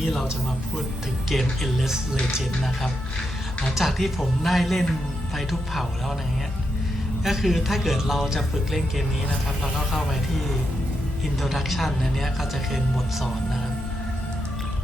นี้เราจะมาพูดถึงเกม Endless Legend นะครับ หลังจากที่ผมได้เล่นไปทุกเผ่าแล้วนะเงี้ยก็คือถ้าเกิดเราจะฝึกเล่นเกมนี้นะครับ เราก็เข้าไปที่ Introduction อันเนี้ยก็จะเป็นบทสอนนะครับ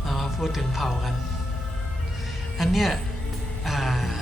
เรามาพูดถึงเผ่ากัน อันเนี้ยอ่า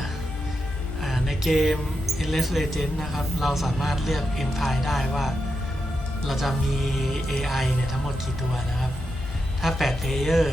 อ่าในเกม Endless Legend นะครับ เราสามารถเลือก Empire ได้ว่าเราจะมี AI เนี่ยทั้งหมดกี่ตัวนะครับ ถ้า8 player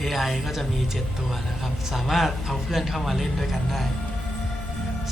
AI ก็จะมี 7 ตัวนะครับ สามารถเอาเพื่อนเข้ามาเล่นด้วยกันได้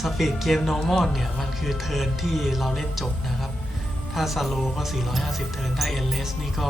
สปีดเกม normal เนี่ย มันคือเทิร์นที่เราเล่นจบนะครับ ถ้าสโลก็ 450 เทิร์น ถ้า endless นี่ก็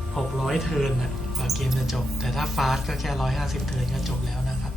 600 เทิร์นนะกว่าเกมจะจบ แต่ถ้า fast ก็แค่ 150 เทิร์นก็จบแล้วนะครับ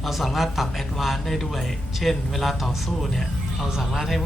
เราสามารถปรับ advance ได้ด้วย เช่น เวลาต่อสู้เนี่ย เราสามารถให้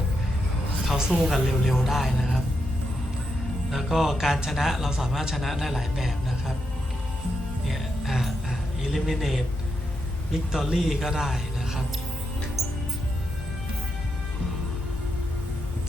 เขาสู้กันเร็วๆได้นะครับ แล้วก็การชนะเราสามารถชนะได้หลายแบบนะครับ เนี่ยอ่าอ่า eliminate victory ก็ได้นะครับ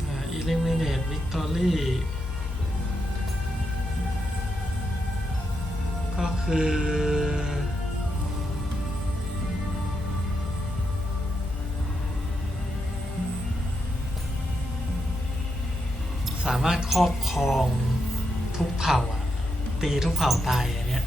อ่า eliminate victory ก็คือ สามารถครอบครองทุกเผ่าอะตีทุกเผ่าตายอันเนี้ย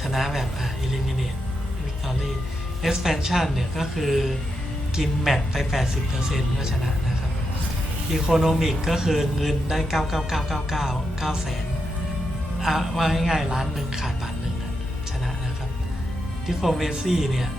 ชนะแบบอะ eliminate victory expansion เนี่ยก็คือกินแมปไป 80%ก็ชนะนะครับ economic ก็คือเงินได้ 99999 9แสนอะว่าง่ายๆล้านหนึ่งขาดบาทหนึ่งอะชนะนะครับ diplomacy เนี่ย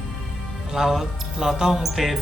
เราเราต้องเป็น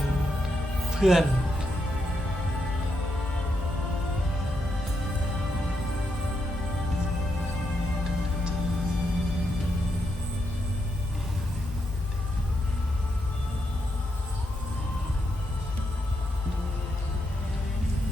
เพื่อน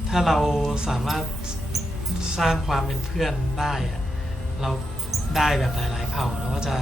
ถ้าเราสามารถสร้างความเป็นเพื่อนได้อะเราได้แบบหลาย ๆ เผ่าเราก็จะ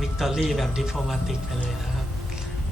วิกตอรี่แบบดิ p โ o มาติกไปเลยนะครับ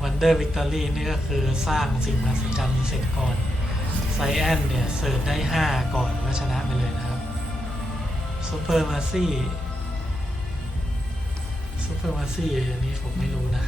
วันเดอร์วิกตอรี่นี่ก็คือสร้างสิ่งมหัศจรรย์เสร็จก่อนไซแอนเนี่ยเสิร์ชได้ 5 ก่อนก็ชนะไปเลยนะครับซูเปอร์มาซี่ซูเปอร์มาซี่อันนี้ผมไม่รู้นะ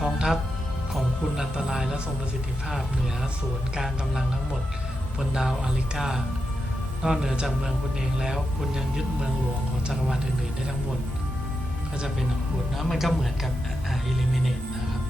กองทัพของคุณอันตรายและทรงประสิทธิภาพเหนือศูนย์กางกำลังทั้งหมดบนดาวอาริกานอกเหนือจากเมืองคุณเองแล้ว คุณยังยึดเมืองหลวงของจักรวรรดิอื่นๆได้ทั้งหมด ก็จะเป็นของคุณนะมันก็เหมือนกับอ่า eliminate นะครับ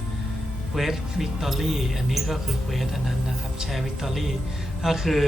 quest victory อันนี้ก็คือ quest อันนั้นนะครับ share victory ก็คือ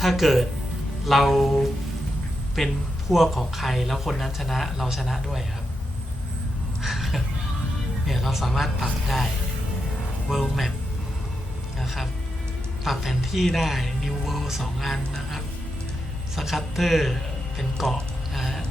ถ้าเกิดเราเป็นพวกของใครแล้วคนนั้นชนะเราชนะด้วยครับ เราสามารถปรับได้ world map นะครับ ปรับแผนที่ได้ new world สองอันนะครับ scatter เป็นเกาะนะฮะ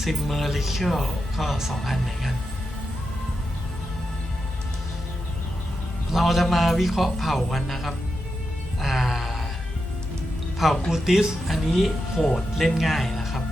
simmerical ก็สองอันเหมือนกัน เราจะมาวิเคราะห์เผ่ากันนะครับ อ่าเผ่ากูติส อันนี้โหดเล่นง่ายนะครับ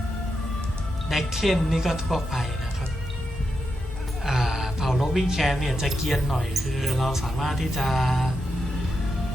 แดกเคนนี่ก็ทั่วไปนะาเผ่งแคนเนี่ยจะเกียนหน่อยคือเราสามารถที่จะ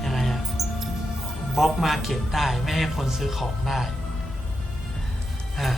ยังไงอะบล็อกมาเก็ตได้ไม่ให้คนซื้อของได้อ่า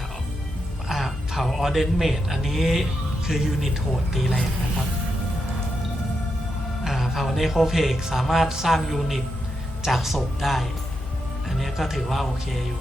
อ่าเผาออเดนเมดอันนี้คือยูนิตโหดตีแรงนะครับอ่าเผาเนโคเพกสามารถสร้างยูนิตจากศพได้ อันนี้ก็ถือว่าโอเคอยู่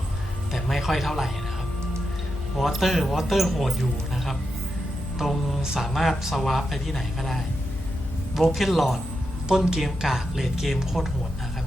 แต่ไม่ค่อยเท่าไหร่นะครับวอเตอร์วอเตอร์โหดอยู่นะครับ ตรงสามารถสวาปไปที่ไหนก็ได้โบเกนหลอดต้นเกมกากเลดเกมโคตรโหดนะครับ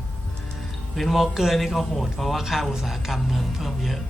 เวนวอลเกอร์นี่ก็โหดเพราะว่าค่าอุตสาหกรรมเมืองเพิ่มเยอะ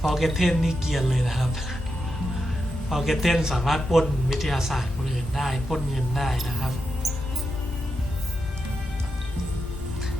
ฟอร์เกเทนนี่เกียนเลยนะครับฟอร์เกเทนสามารถปล้นวิทยาศาสตร์คนอื่นได้ปล้นเงินได้นะครับ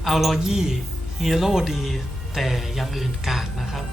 เอาลอยี่ฮีโร่ดีแต่อย่างอื่นกากนะครับ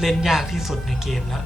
เล่นยากที่สุดในเกมแล้ว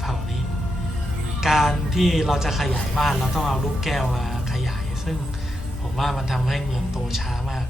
เผ่านี้ การที่เราจะขยายบ้านเราต้องเอาลูกแก้วมาขยาย ซึ่งผมว่ามันทำให้เมืองโตช้ามาก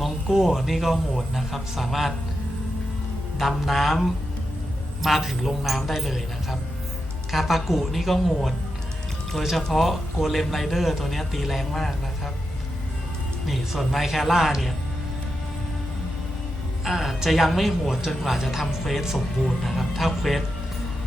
มองโก้นี่ก็โหดนะครับ สามารถดำน้ำมาถึงลงน้ำได้เลยนะครับ กาปากุนี่ก็โหด โดยเฉพาะโกเลมไรเดอร์ตัวนี้ตีแรงมากนะครับ นี่ส่วนไมแคล่าเนี่ยอาจจะยังไม่โหดจนกว่าจะทำเควสสมบูรณ์นะครับ ถ้าเควส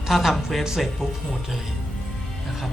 ถ้าทำเควสเสร็จปุ๊บโหดเลยนะครับ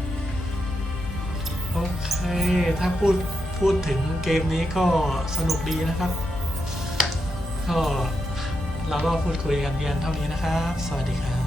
โอเค ถ้าพูดพูดถึงเกมนี้ก็สนุกดีนะครับ ก็เราก็พูดคุยกันเพียงเท่านี้นะครับ สวัสดีครับ